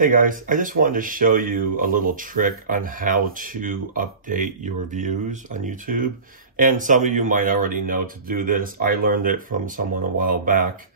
Hey guys, I just wanted to show you a little trick on how to update your views on YouTube. And some of you might already know to do this. I learned it from someone a while back.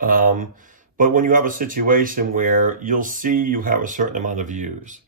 Um, but when you have a situation where you'll see you have a certain amount of views,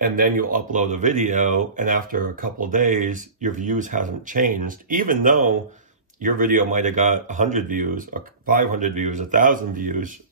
and then you'll upload a video, and after a couple days, your views hasn't changed, even though your video might have got 100 views, 500 views, 1,000 views,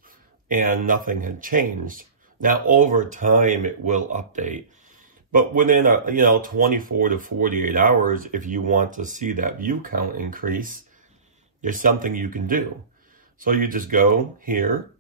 and nothing had changed now, over time, it will update. But within a, you know, 24 to 48 hours, if you want to see that view count increase, there's something you can do. So you just go here,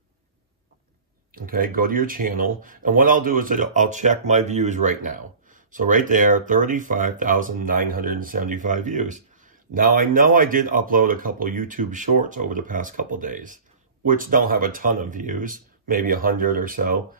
okay, go to your channel. And what I'll do is I'll check my views right now. So right there, 35,975 views. Now I know I did upload a couple YouTube shorts over the past couple days, which don't have a ton of views, maybe 100 or so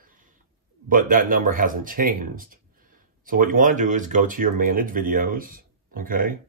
but that number hasn't changed. So what you want to do is go to your manage videos, okay?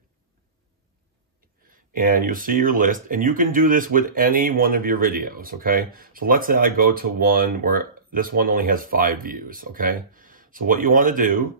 And you'll see your list, and you can do this with any one of your videos, okay? So let's say I go to one where this one only has five views, okay? So what you want to do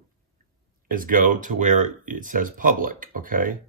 is go to where it says public, okay?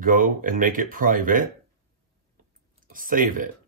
Go and make it private, save it,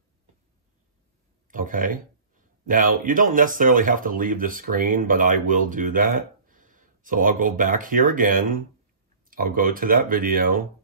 okay? Now, you don't necessarily have to leave the screen, but I will do that. So I'll go back here again. I'll go to that video.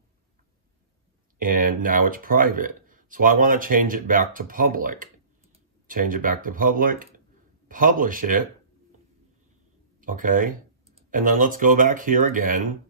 And now it's private. So I want to change it back to public. Change it back to public. Publish it. Okay. And then let's go back here again.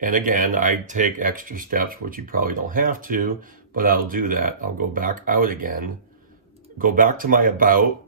And again, I take extra steps, which you probably don't have to, but I'll do that. I'll go back out again. Go back to my about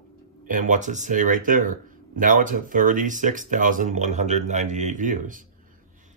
and what's it say right there? Now it's at 36,198 views.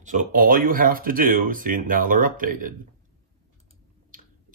So all you have to do, see now they're updated.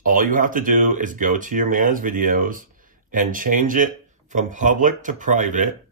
All you have to do is go to your manage videos and change it from public to private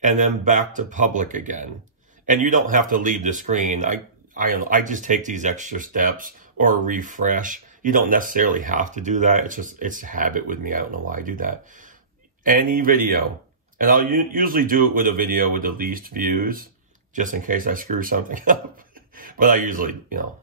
and then back to public again. And you don't have to leave the screen. I, I, I just take these extra steps or refresh. You don't necessarily have to do that. It's just, it's a habit with me. I don't know why I do that any video. And I'll usually do it with a video with the least views, just in case I screw something up. but I usually, you know,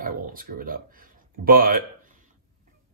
I won't screw it up. But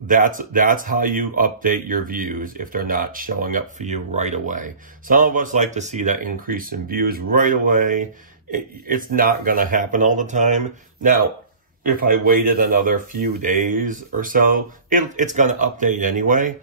that's that's how you update your views if they're not showing up for you right away. Some of us like to see that increase in views right away. It, it's not going to happen all the time. Now, if I waited another few days or so, it, it's going to update anyway.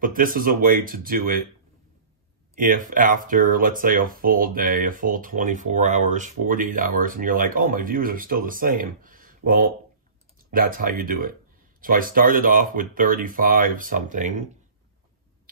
But this is a way to do it if after, let's say, a full day, a full 24 hours, 48 hours, and you're like, oh, my views are still the same. Well, that's how you do it. So I started off with 35 something,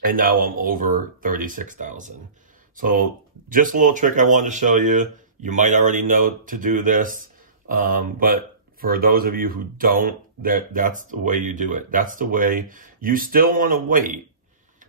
and now I'm over 36,000. So just a little trick I wanted to show you. You might already know to do this, um, but for those of you who don't, that that's the way you do it. That's the way you still want to wait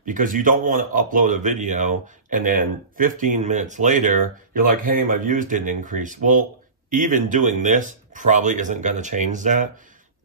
because you don't want to upload a video and then 15 minutes later, you're like, hey, my views didn't increase. Well, even doing this probably isn't going to change that.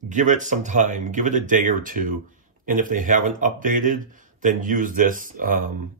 Give it some time, give it a day or two. And if they haven't updated, then use this um,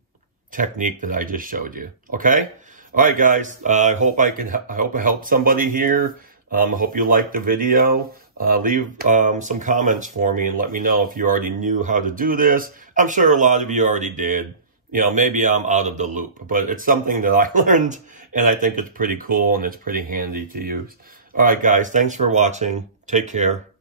technique that I just showed you. Okay? All right, guys. Uh, I hope I can. I hope I helped somebody here. Um, I hope you liked the video uh, leave um, some comments for me and let me know if you already knew how to do this. I'm sure a lot of you already did. You know, maybe I'm out of the loop, but it's something that I learned and I think it's pretty cool and it's pretty handy to use. All right, guys, thanks for watching. Take care.